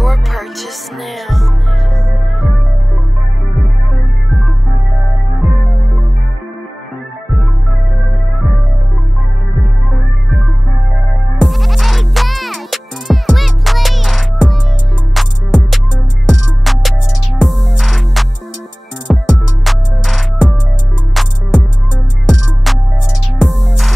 your purchase now.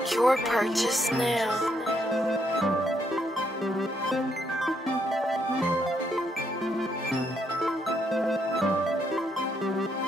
Make your purchase now.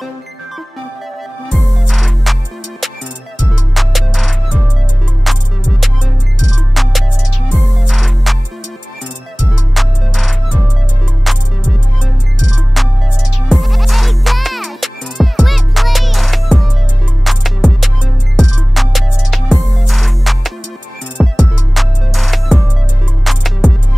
Hey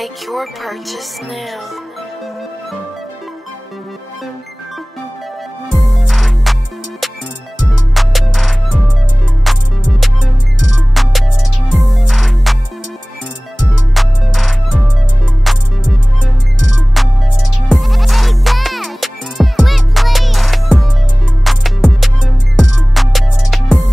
Make your purchase now.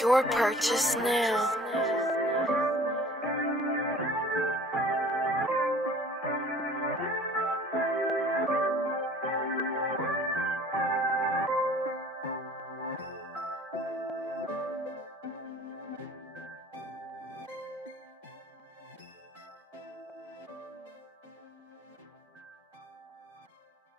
Your purchase now.